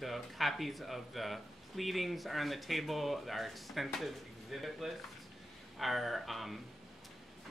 the copies of the pleadings are on the table, our extensive exhibit lists are, um,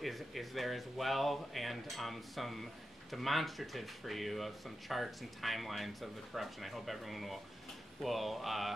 is, is there as well, and um, some demonstratives for you of some charts and timelines of the corruption. I hope everyone will, will uh,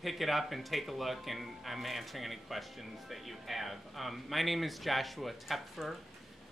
pick it up and take a look, and I'm answering any questions that you have. Um, my name is Joshua Tepfer.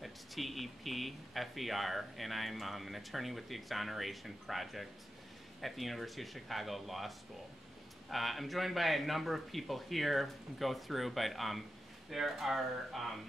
That's T-E-P-F-E-R, and I'm um, an attorney with the Exoneration Project at the University of Chicago Law School. Uh, I'm joined by a number of people here, go through, but um, there are um,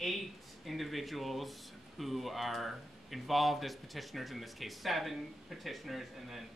eight individuals who are involved as petitioners, in this case seven petitioners, and then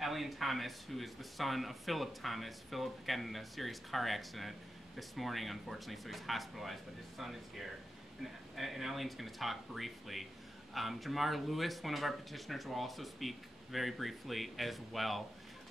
Aleon Thomas, who is the son of Philip Thomas. Philip got in a serious car accident this morning, unfortunately, so he's hospitalized, but his son is here and, and Aleon's going to talk briefly. Um, Jamar Lewis, one of our petitioners, will also speak very briefly as well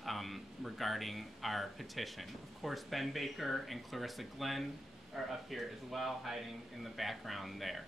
um, regarding our petition. Of course, Ben Baker and Clarissa Glenn are up here as well, hiding in the background there.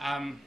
Um,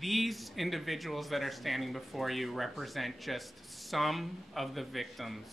these individuals that are standing before you represent just some of the victims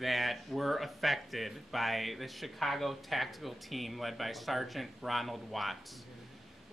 that were affected by the Chicago tactical team led by Sergeant Ronald Watts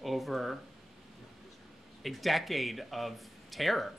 over a decade of terror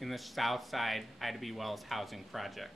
in the South Side Ida B. Wells housing project.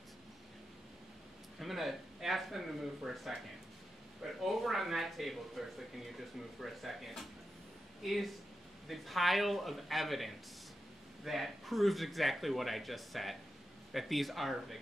I'm going to ask them to move for a second. But over on that table, Clarissa, can you just move for a second, is the pile of evidence that proves exactly what I just said, that these are victims.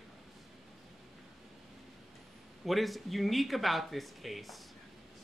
What is unique about this case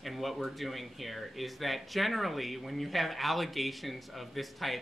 and what we're doing here is that generally when you have allegations of this type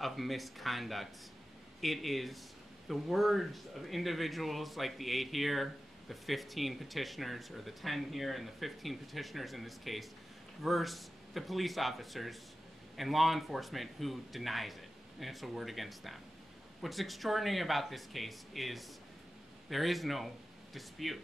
of misconduct, it is the words of individuals like the eight here, the 15 petitioners, or the 10 here and the 15 petitioners in this case, versus the police officers and law enforcement who denies it, and it's a word against them. What's extraordinary about this case is there is no dispute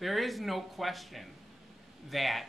there is no question that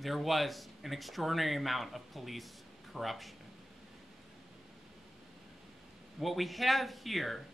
there was an extraordinary amount of police corruption. What we have here,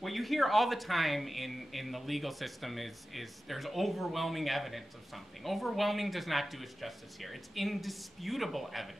what you hear all the time in, in the legal system is, is there's overwhelming evidence of something. Overwhelming does not do us justice here. It's indisputable evidence.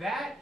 That,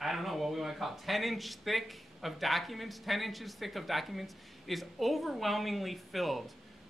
I don't know what we want to call it, 10 inch thick of documents, 10 inches thick of documents, is overwhelmingly filled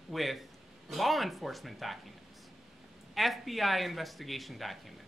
with law enforcement documents, FBI investigation documents,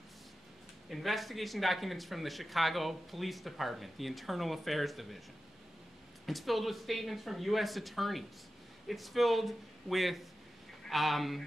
investigation documents from the Chicago Police Department, the Internal Affairs Division. It's filled with statements from U.S. attorneys. It's filled with, um,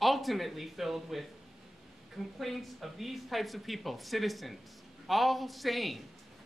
ultimately filled with complaints of these types of people, citizens, all saying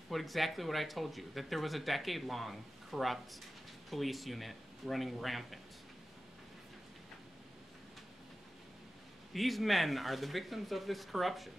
what exactly what I told you, that there was a decade-long corrupt police unit running rampant. These men are the victims of this corruption.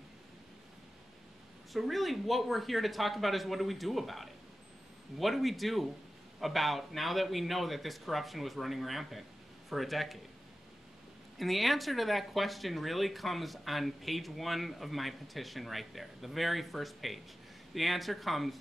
So really what we're here to talk about is what do we do about it? What do we do about now that we know that this corruption was running rampant for a decade? And the answer to that question really comes on page one of my petition right there, the very first page. The answer comes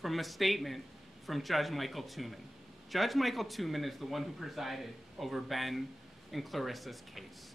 from a statement from Judge Michael Toomin. Judge Michael Toomin is the one who presided over Ben and Clarissa's case.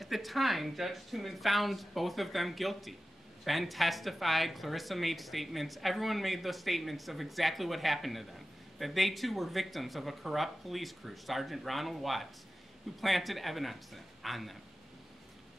At the time, Judge Toomin found both of them guilty. Ben testified, Clarissa made statements, everyone made those statements of exactly what happened to them, that they too were victims of a corrupt police crew, Sergeant Ronald Watts, who planted evidence on them.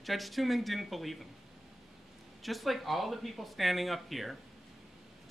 Judge Toomin didn't believe them. Just like all the people standing up here,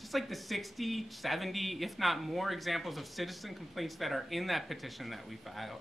just like the 60, 70, if not more examples of citizen complaints that are in that petition that we filed,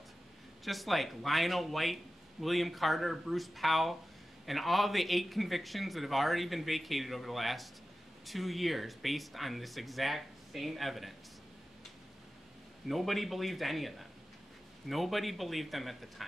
just like Lionel White, William Carter, Bruce Powell, and all the eight convictions that have already been vacated over the last two years based on this exact same evidence. Nobody believed any of them. Nobody believed them at the time.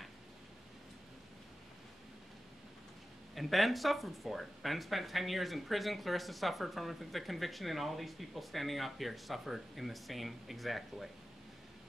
And Ben suffered for it. Ben spent 10 years in prison. Clarissa suffered from the conviction, and all these people standing up here suffered in the same exact way.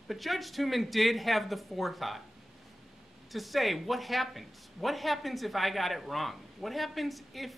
But Judge Toomin did have the forethought to say, what happens? What happens if I got it wrong? What happens if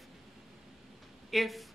if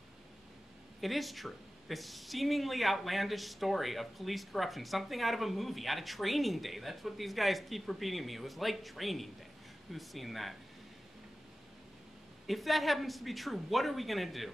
it is true, this seemingly outlandish story of police corruption, something out of a movie, out of Training Day. That's what these guys keep repeating to me. It was like Training Day. Who's seen that? If that happens to be true, what are we going to do?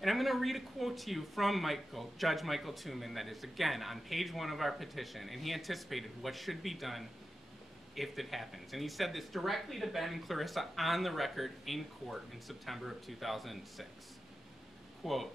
And I'm going to read a quote to you from Michael, Judge Michael Toomin, that is again on page one of our petition, and he anticipated what should be done if it happens. And he said this directly to Ben and Clarissa on the record in court in September of 2006. Quote,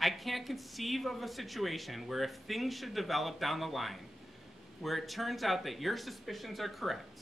I can't conceive of a situation where if things should develop down the line, where it turns out that your suspicions are correct,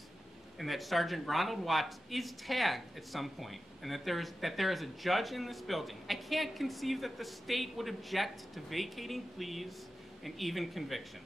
and that Sergeant Ronald Watts is tagged at some point, and that there is that there is a judge in this building. I can't conceive that the state would object to vacating pleas and even convictions.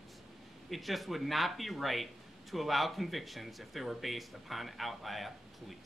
It just would not be right to allow convictions if they were based upon outlier police.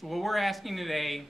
So what we're asking today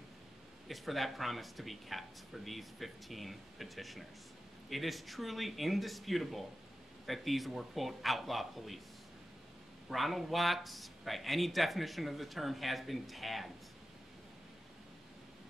is for that promise to be kept for these 15 petitioners. It is truly indisputable that these were, quote, outlaw police. Ronald Watts, by any definition of the term, has been tagged.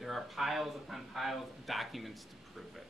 There are piles upon piles of documents to prove it.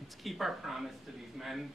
Let's keep our promise to these men.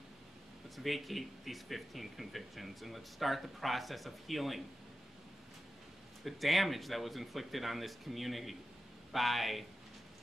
Let's vacate these 15 convictions and let's start the process of healing the damage that was inflicted on this community by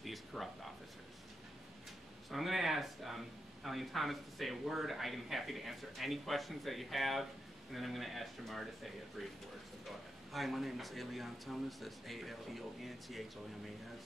these corrupt officers. So I'm going to ask um, Thomas to say a word. I am happy to answer any questions that you have, and then I'm going to ask Jamar to say a brief word. So go ahead. Hi, my name is Aleon Thomas. That's A-L-E-O-N-T-H-O-M-A-S.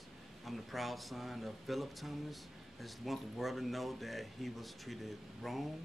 I'm the proud son of Philip Thomas. I just want the world to know that he was treated wrong,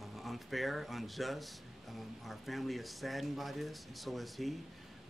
uh, unfair, unjust. Um, our family is saddened by this, and so is he.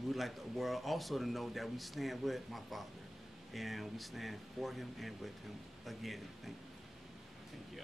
We would like the world also to know that we stand with my father, and we stand for him and with him again. Thank you. Thank you.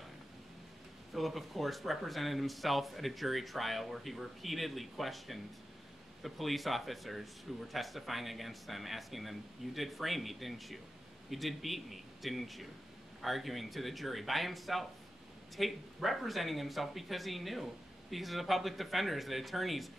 Philip, of course, represented himself at a jury trial where he repeatedly questioned the police officers who were testifying against them, asking them, You did frame me, didn't you? You did beat me, didn't you? Arguing to the jury by himself, representing himself because he knew, because the public defenders, the attorneys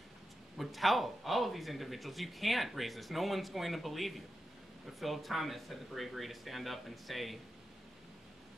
would tell all of these individuals, You can't raise this, no one's going to believe you. But Philip Thomas had the bravery to stand up and say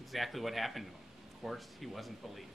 exactly what happened to him. Of course, he wasn't believed.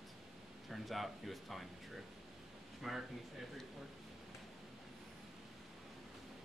Turns out he was telling the truth. Jamar, can you say a brief word?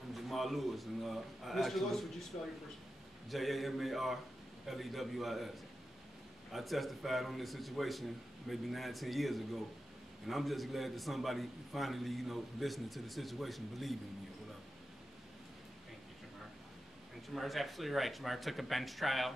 I'm Jamar Lewis, and uh, I Mr. Lewis, would you spell your first? name? J A M A R L E W I S. I testified on this situation maybe nine, ten years ago, and I'm just glad that somebody finally, you know, listening to the situation, believing me or whatever. Thank you, Jamar. And Jamar's absolutely right. Jamar took a bench trial,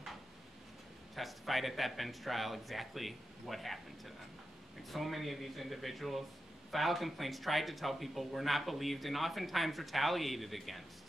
testified at that bench trial exactly what happened to them. And so many of these individuals filed complaints, tried to tell people were not believed, and oftentimes retaliated against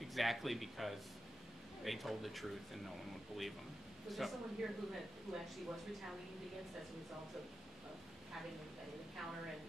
exactly because they told the truth and no one would believe them. Was So- there someone here who had, who actually was retaliated against as a result of, of having an encounter and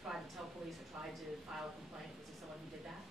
tried to tell police or tried to file a complaint? Was there someone who did that?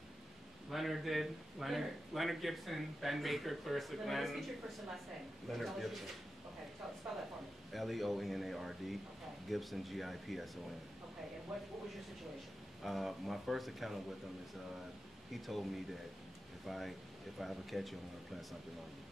Leonard did, Leonard, Leonard Gipson, Ben Baker, Clarissa Then let's Glenn. get your first and last name. Leonard Tell us your- Gipson. Okay, tell, spell that for me. L E O N A R D, Okay, Gipson, G I P S O N. okay, and what, what was your situation? Uh, my first encounter with him is, uh, he told me that if I, if I ever catch you, I'm gonna plant something on you.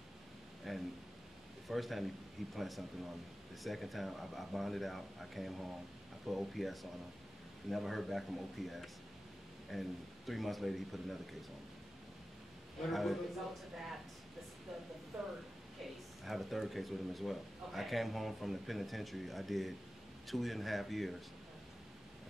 And the first time he, he planted something on me, the second time I, I bonded out, I came home, I put OPS on him. Never heard back from OPS. And three months later, he put another case on me. Leonard, I- As what- a result of that, this, the, the third case, I have a third case with him as well. I came home from the penitentiary, I did two and a half years.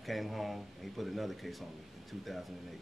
I came home, and he put another case on me in two thousand and eight.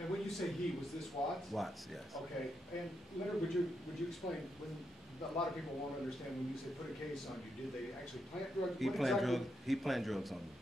And when you say he, was this Watts? Watts, yes. Okay, and Leonard, would you, would you explain, when, a lot of people won't understand when you say put a case on you, did they actually plant drugs? He What planned exactly- drugs, he planned drugs on me.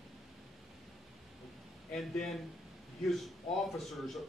And then his officers, uh,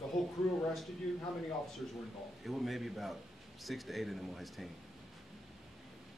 the whole crew arrested you? How many officers were involved? It was maybe about six to eight of them on his team.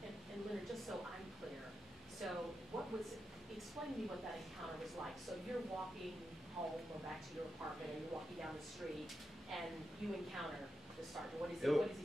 and, and Leonard, just so I'm clear, so what was, explain to me what that encounter was like. So you're walking home or back to your apartment, and you're walking down the street, and you encounter the sergeant, what is he, It wa- what he say?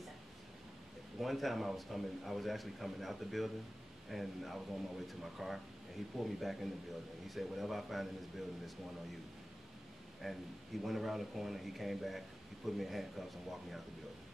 One time I was coming, I was actually coming out the building, and I was on my way to my car, and he pulled me back in the building. He said, whatever I find in this building it's going on you. And he went around the corner, he came back, he put me in handcuffs and walked me out the building.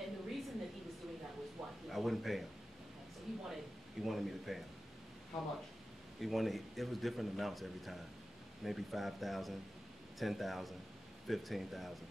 And the reason that he was doing that was what? He I wouldn't pay him. Okay, So he wanted, He wanted me to pay him. How much? He wanted, it was different amounts every time. Maybe five thousand, ten thousand, fifteen thousand.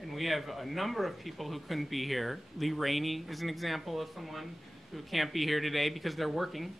And we have a number of people who couldn't be here. Lee Rainey is an example of someone who can't be here today because they're working.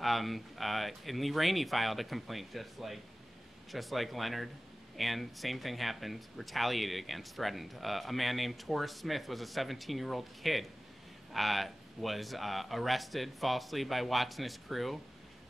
Um, uh, and Lee Rainey filed a complaint just like, just like Leonard. And same thing happened, retaliated against, threatened. Uh, a man named Torres Smith was a 17-year-old kid, uh, was uh, arrested falsely by Watts and his crew.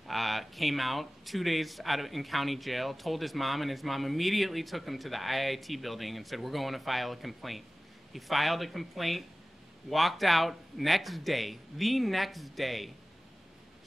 Uh, came out two days out of in county jail, told his mom, and his mom immediately took him to the IIT building and said, "We're going to file a complaint." He filed a complaint, walked out. Next day, the next day,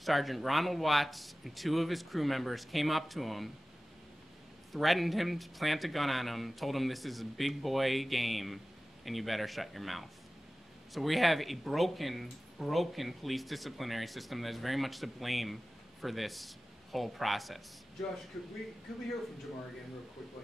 Sergeant Ronald Watts and two of his crew members came up to him, threatened him to plant a gun on him, told him this is a big boy game, and you better shut your mouth. So we have a broken, broken police disciplinary system that is very much to blame for this whole process. Josh, could we, could we hear from Jamar again real quickly?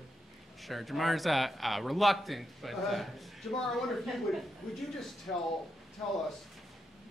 Sure, Jamar's uh, uh, reluctant, but uh, Uh, Jamar, I wonder if you would, would you just tell, tell us,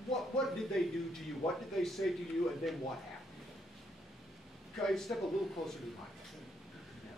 what, what did they do to you? What did they say to you, and then what happened? Could I step a little closer to the mic?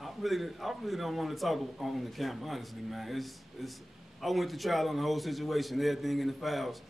I really, I really don't want to talk on the camera, honestly, man. It's, it's, I went to trial on the whole situation, everything in the files,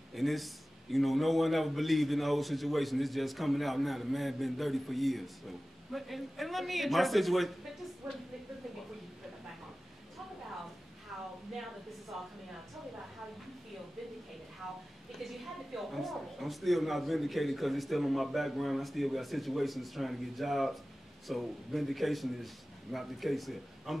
and it's, you know, no one ever believed in the whole situation. It's just coming out now. The man been dirty for years, so. but- and, and let me My address this. situation, but just one thing, one thing before you put that back on. Talk about how, now that this is all coming out, tell me about how you feel vindicated, how, because you had to feel I'm, horrible. I'm still not vindicated because it's still on my background. I still got situations trying to get jobs. So vindication is not the case here. I'm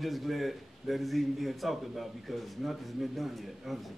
just glad that it's even being talked about because nothing's been done yet, honestly.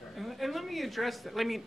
Okay. And, and let me address that. I mean,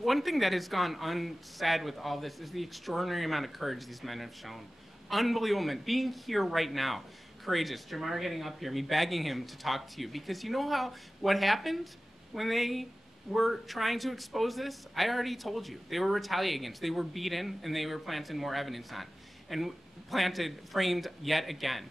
one thing that has gone unsaid with all this is the extraordinary amount of courage these men have shown. Unbelievable men. Being here right now, courageous. Jamar getting up here, me begging him to talk to you because you know how what happened when they were trying to expose this? I already told you. They were retaliated against. They were beaten and they were planted more evidence on, and planted, framed yet again.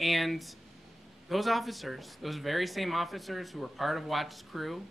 And those officers, those very same officers who were part of Watts' crew,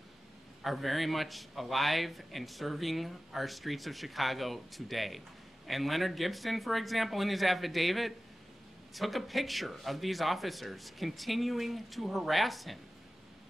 are very much alive and serving our streets of Chicago today. And Leonard Gipson, for example, in his affidavit, took a picture of these officers continuing to harass him.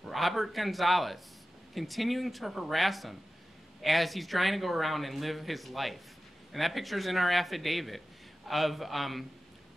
Robert Gonzalez continuing to harass him as he's trying to go around and live his life. And that picture's in our affidavit of, um,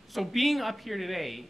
so being up here today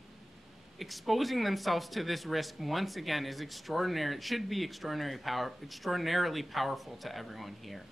exposing themselves to this risk once again is extraordinary. It should be extraordinary power, extraordinarily powerful to everyone here.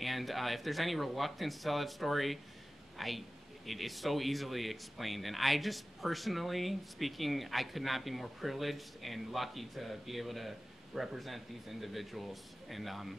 And uh, if there's any reluctance to tell that story, I, it is so easily explained. And I just personally speaking, I could not be more privileged and lucky to be able to represent these individuals. And um,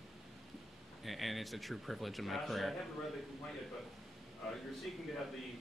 and, and it's a true privilege of my Josh, career. I haven't read the complaint yet, but uh, you're seeking to have the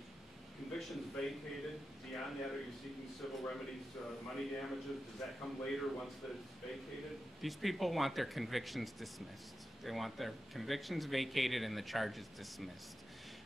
convictions vacated. Beyond that, are you seeking civil remedies, uh, money damages? Does that come later once that's vacated? These people want their convictions dismissed. They want their convictions vacated and the charges dismissed.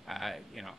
Uh, you know,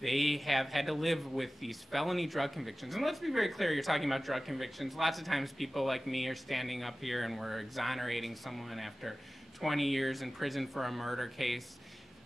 they have had to live with these felony drug convictions. And let's be very clear, you're talking about drug convictions. Lots of times people like me are standing up here and we're exonerating someone after 20 years in prison for a murder case.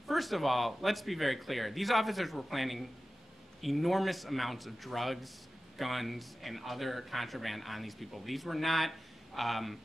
First of all, let's be very clear. These officers were planning enormous amounts of drugs, guns, and other contraband on these people. These were not um,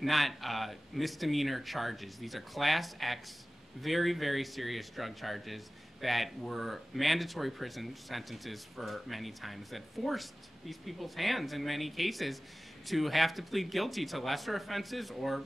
not uh, misdemeanor charges. These are Class X, very very serious drug charges that were mandatory prison sentences for many times that forced these people's hands in many cases to have to plead guilty to lesser offenses or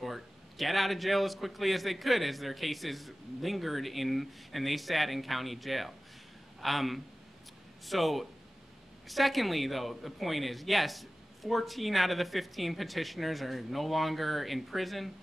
or get out of jail as quickly as they could as their cases lingered in and they sat in county jail. Um, so, secondly, though, the point is yes, 14 out of the 15 petitioners are no longer in prison.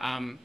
Um,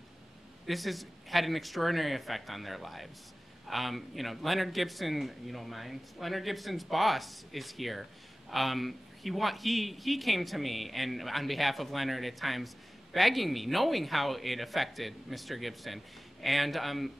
this has had an extraordinary effect on their lives. Um, you know, Leonard Gipson, you don't mind, Leonard Gipson's boss is here. Um, he, wa- he, he came to me and on behalf of Leonard at times begging me, knowing how it affected Mr. Gibson. And um,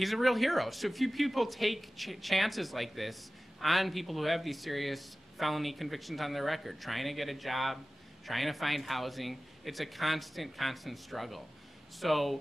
he's a real hero. So few people take ch- chances like this on people who have these serious felony convictions on their record, trying to get a job, trying to find housing. It's a constant, constant struggle. So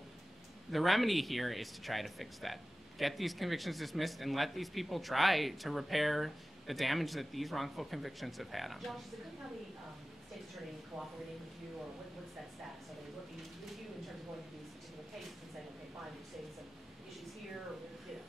the remedy here is to try to fix that. Get these convictions dismissed and let these people try to repair the damage that these wrongful convictions have had on them. Josh, is the Cook County, um, State's Attorney cooperating with you, or what, what's that status? Are they working with you in terms of going through these particular cases and saying, okay, fine, you're seeing some issues here, or, you know?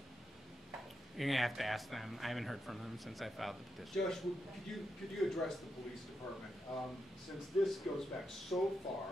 You're gonna have to ask them. I haven't heard from them since I filed the petition. Josh, would- could you, could you address the police department? Um, Since this goes back so far,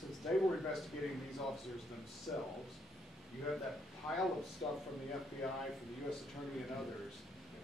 since they were investigating these officers themselves, you have that pile of stuff from the FBI, from the US Attorney and others,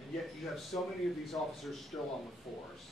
and yet you have so many of these officers still on the force.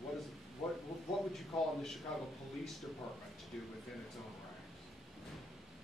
What is, what, what would you call on the Chicago Police Department to do within its own ranks?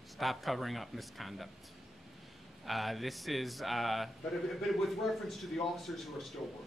Stop covering up misconduct. Uh, this is, uh, But, but with reference to the officers who are still working.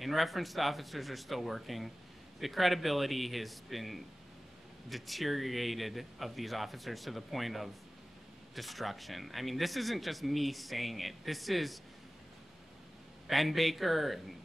in reference to officers are still working, the credibility has been deteriorated of these officers to the point of destruction. I mean, this isn't just me saying it. This is Ben Baker and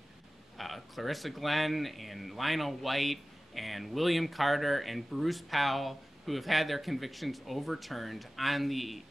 uh, Clarissa Glenn and Lionel White and William Carter and Bruce Powell who have had their convictions overturned on the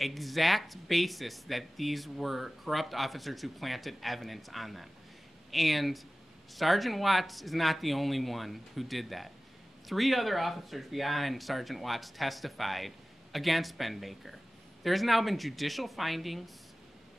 exact basis that these were corrupt officers who planted evidence on them. And Sergeant Watts is not the only one who did that. Three other officers beyond Sergeant Watts testified against Ben Baker. There's now been judicial findings,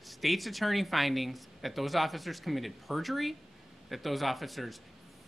state's attorney findings that those officers committed perjury, that those officers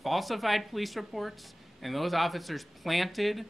falsified police reports, and those officers planted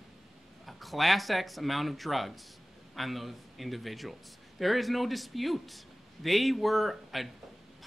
a class X amount of drugs on those individuals. There is no dispute. They were a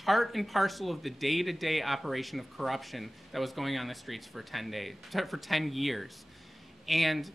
part and parcel of the day-to-day operation of corruption that was going on the streets for 10 days, for 10 years. And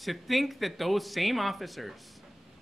to think that those same officers,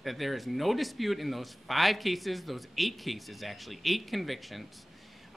that there is no dispute in those five cases, those eight cases actually, eight convictions,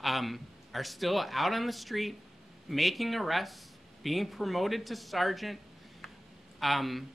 um, are still out on the street, making arrests, being promoted to sergeant, um,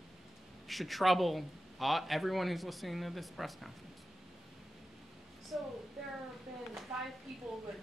should trouble all, everyone who's listening to this press conference. So there have been five people with,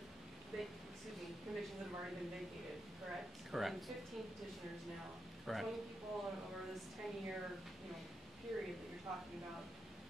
vac- excuse me, convictions that have already been vacated, correct? Correct. And fifteen petitioners now. Correct. Twenty people over this ten-year, you know, period that you're talking about.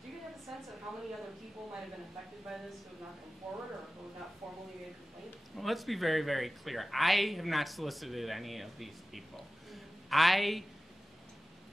Do you have a sense of how many other people might have been affected by this who have not come forward or who have not formally made a complaint? Well, let's be very, very clear. I have not solicited any of these people. Mm-hmm. I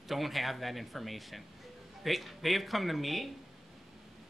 don't have that information. They, they have come to me.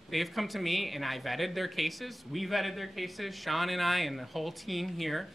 They have come to me and I vetted their cases. We vetted their cases, Sean and I and the whole team here.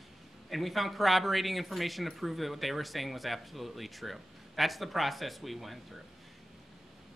And we found corroborating information to prove that what they were saying was absolutely true. That's the process we went through.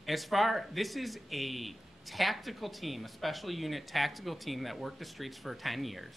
As far, this is a tactical team, a special unit tactical team that worked the streets for 10 years.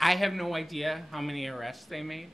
I have no idea how many arrests they made.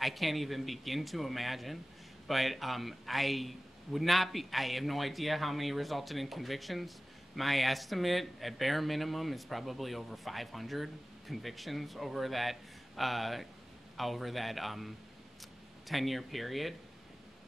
I can't even begin to imagine. But um, I would not be, I have no idea how many resulted in convictions. My estimate, at bare minimum, is probably over 500 convictions over that, uh, over that um, 10-year period.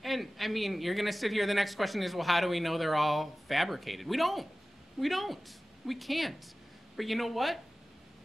And I mean, you're going to sit here. The next question is, well, how do we know they're all fabricated? We don't. We don't. We can't. But you know what?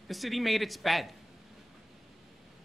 The city made its bed.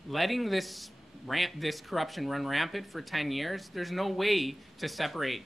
Letting this ramp, this corruption run rampant for 10 years, there's no way to separate.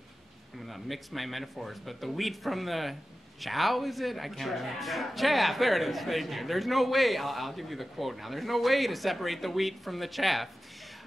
I'm going to mix my metaphors, but the wheat from the chow, is it? I can't remember. Chaff. There it is. Thank you. There's no way. I'll, I'll give you the quote now. There's no way to separate the wheat from the chaff.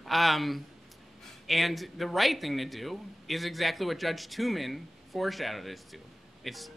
Um, and the right thing to do is exactly what Judge Toomin foreshadowed us to. It's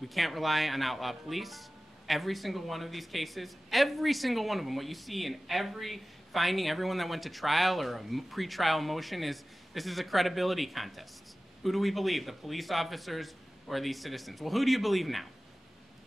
we can't rely on outlaw police. Every single one of these cases, every single one of them, what you see in every finding, everyone that went to trial or a pretrial motion is this is a credibility contest. Who do we believe, the police officers or these citizens? Well, who do you believe now?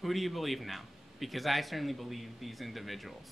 Who do you believe now? Because I certainly believe these individuals,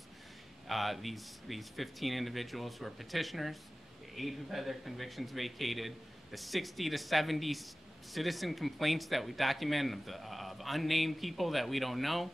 uh, these these 15 individuals who are petitioners, the eight who've had their convictions vacated, the 60 to 70 citizen complaints that we document of, the, of unnamed people that we don't know.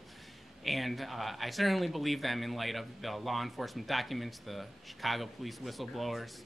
And uh, I certainly believe them in light of the law enforcement documents, the Chicago police whistleblowers,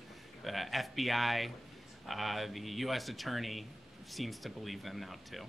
the FBI, uh, the U.S. attorney seems to believe them now too.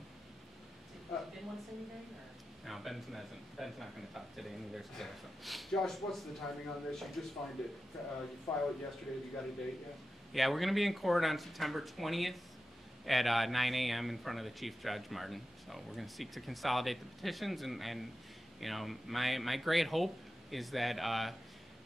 Uh, Didn't want to say anything, or? Now, Ben's not, Ben's not gonna talk today, neither is Claire, so. Josh, what's the timing on this? You just find it, uh, you file it yesterday, have you got a date yet? Yeah, we're gonna be in court on September twentieth at, uh, nine AM in front of the Chief Judge Martin. So we're gonna seek to consolidate the petitions and, and, you know, my, my great hope is that, uh,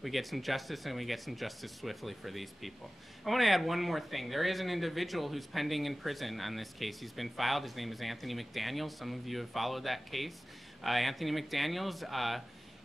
we get some justice and we get some justice swiftly for these people. I wanna add one more thing. There is an individual who's pending in prison on this case. He's been filed. His name is Anthony McDaniel. Some of you have followed that case. Uh, Anthony McDaniel's, uh,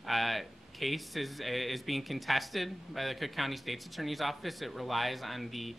uh, case is, is being contested by the Cook County State's Attorney's Office. It relies on the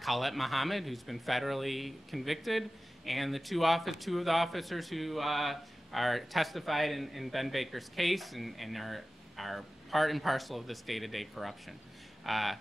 Kallatt Mohammed, who's been federally convicted, and the two office, two of the officers who uh, are testified in, in Ben Baker's case and, and are, are part and parcel of this day-to-day corruption. Uh,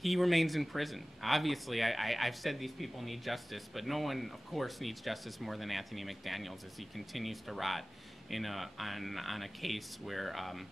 he remains in prison. Obviously, I, I've said these people need justice, but no one, of course, needs justice more than Anthony McDaniels as he continues to rot in a, on, on a case where um,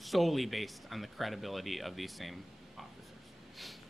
solely based on the credibility of these same officers.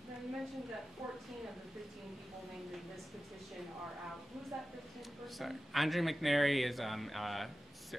Now, you mentioned that fourteen of the fifteen people named in this petition are out. Who's that fifteenth person? Sorry. Andre McNary is um, uh,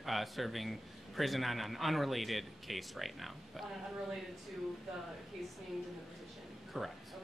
uh, serving prison on an unrelated case right now. But, unrelated to the case named in the petition? correct. Okay.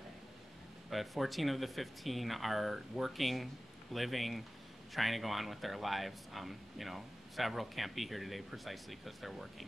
But 14 of the 15 are working, living, trying to go on with their lives. Um, you know, several can't be here today precisely because they're working.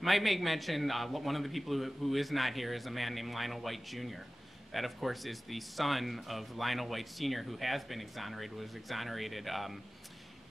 Might make mention, uh, one one of the people who, who is not here is a man named Lionel White Jr. That, of course, is the son of Lionel White Sr., who has been exonerated, was exonerated um,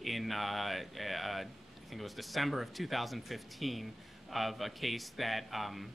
in, uh, uh, I think it was December of 2015, of a case that, um,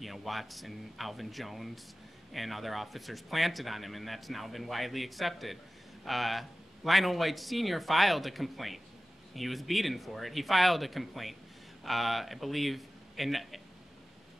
you know, Watts and Alvin Jones and other officers planted on him, and that's now been widely accepted. Uh, Lionel White Sr. filed a complaint. He was beaten for it. He filed a complaint, uh, I believe, in,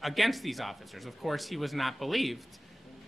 against these officers. Of course, he was not believed.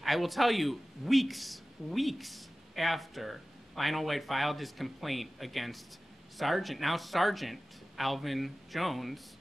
I will tell you, weeks, weeks after Lionel White filed his complaint against Sergeant, now Sergeant Alvin Jones,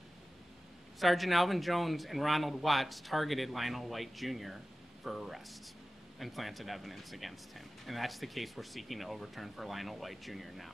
Sergeant Alvin Jones and Ronald Watts targeted Lionel White Jr. for arrest and planted evidence against him. And that's the case we're seeking to overturn for Lionel White Jr. now.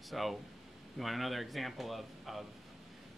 So, you want another example of, of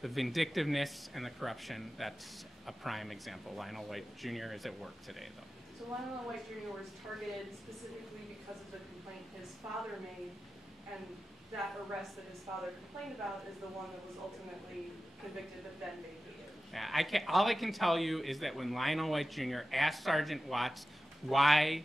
the vindictiveness and the corruption? That's a prime example. Lionel White Jr. is at work today, though. So Lionel White Jr. was targeted specifically because of the complaint his father made, and that arrest that his father complained about is the one that was ultimately convicted but then vacated. Yeah, I can, all I can tell you is that when Lionel White Jr. asked Sergeant Watts why,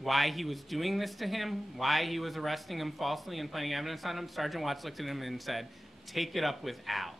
why he was doing this to him, why he was arresting him falsely and planting evidence on him, Sergeant Watts looked at him and said, "Take it up with Al."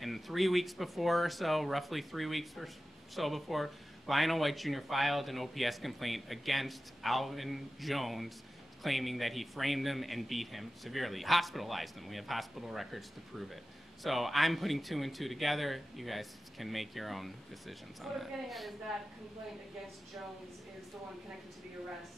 And three weeks before or so, roughly three weeks or so before, Lionel White Jr. filed an OPS complaint against Alvin Jones, claiming that he framed him and beat him severely, hospitalized him. We have hospital records to prove it. So I'm putting two and two together. You guys can make your own decisions on what I'm that. getting at is that complaint against Jones is the one connected to the arrest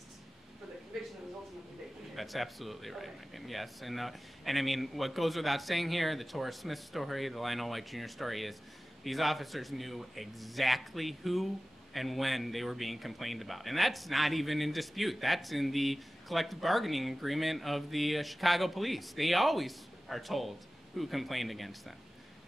for the conviction that was ultimately vacated. That's absolutely right, Okay. Megan. Yes, and uh, and I mean, what goes without saying here, the Torres Smith story, the Lionel White Jr. story is, these officers knew exactly who and when they were being complained about, and that's not even in dispute. That's in the collective bargaining agreement of the uh, Chicago Police. They always are told who complained against them,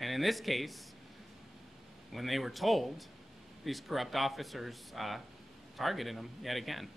and in this case, when they were told, these corrupt officers uh, targeted them yet again.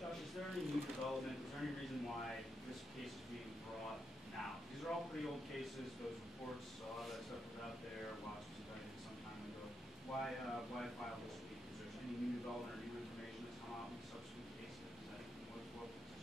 Josh, is there any new development, is there any reason why this case is being brought now? These are all pretty old cases, those reports, a lot of that stuff was out there, Watts was indicted some time ago. Why, uh, why file this week? Is there any new development or new information that's come out in subsequent cases? Is that, what's, what's this?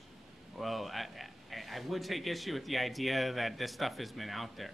Well, I, I, I would take issue with the idea that this stuff has been out there.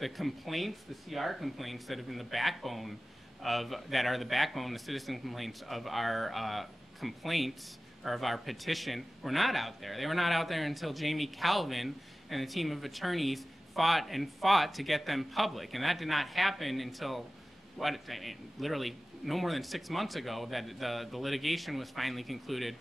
The complaints, the CR complaints that have been the backbone of, that are the backbone, the citizen complaints of our uh, complaints or of our petition were not out there. They were not out there until Jamie Kalven and a team of attorneys fought and fought to get them public. And that did not happen until, what, literally no more than six months ago that the, the litigation was finally concluded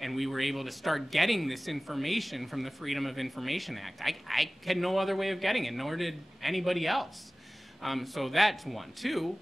and we were able to start getting this information from the Freedom of Information Act. I, I had no other way of getting it, nor did anybody else. Um, so that's one. Two,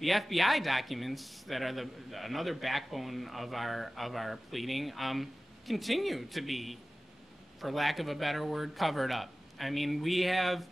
the FBI documents that are the, another backbone of our of our pleading um, continue to be, for lack of a better word, covered up. I mean, we have,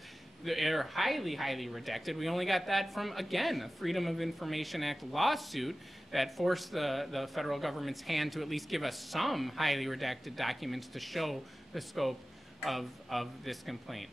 they're highly, highly redacted. We only got that from, again, a Freedom of Information Act lawsuit that forced the, the federal government's hand to at least give us some highly redacted documents to show the scope of, of this complaint.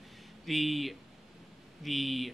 The, the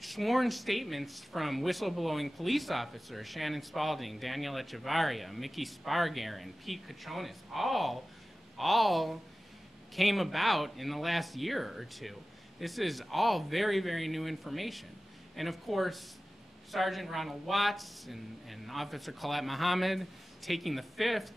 sworn statements from whistleblowing police officers, Shannon Spalding, Daniel Echeverria, Mickey Spargarin, Pete Cachonis, all, all came about in the last year or two. This is all very, very new information. And of course, Sergeant Ronald Watts and, and Officer Kallatt Mohammed taking the fifth,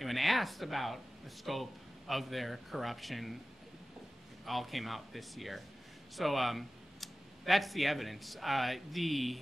when asked about the scope of their corruption, all came out this year. So um, that's the evidence. Uh, the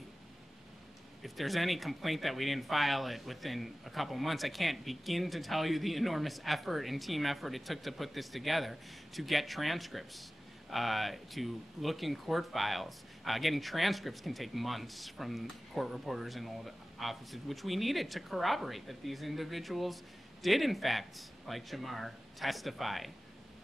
if there's any complaint that we didn't file it within a couple months, I can't begin to tell you the enormous effort and team effort it took to put this together, to get transcripts, uh, to look in court files. Uh, getting transcripts can take months from court reporters in old offices, which we needed to corroborate that these individuals did, in fact, like Jamar, testify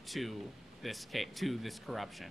to this case, to this corruption.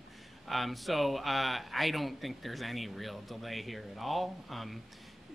Um, so uh, I don't think there's any real delay here at all. Um,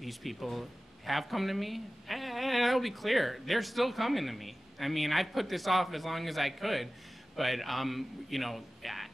these people have come to me, and I'll be clear, they're still coming to me. I mean, I put this off as long as I could, but um, you know,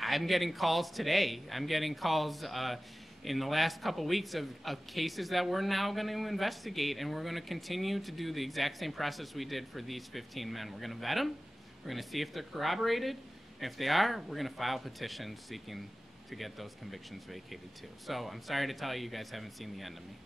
I'm getting calls today. I'm getting calls uh, in the last couple weeks of, of cases that we're now going to investigate, and we're going to continue to do the exact same process we did for these 15 men. We're going to vet them. We're going to see if they're corroborated. And if they are, we're going to file petitions seeking to get those convictions vacated too. So I'm sorry to tell you, you guys haven't seen the end of me.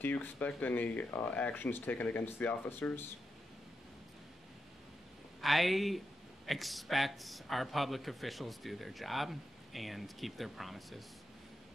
Do you expect any uh, actions taken against the officers? I expect our public officials do their job and keep their promises.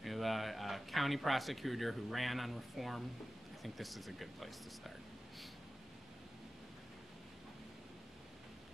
We have a, a county prosecutor who ran on reform. I think this is a good place to start.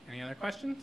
Any other questions?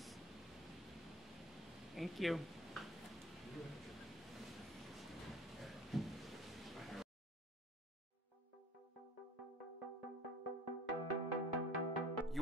Thank you.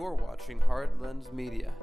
You're watching Hard Lens Media.